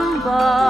number.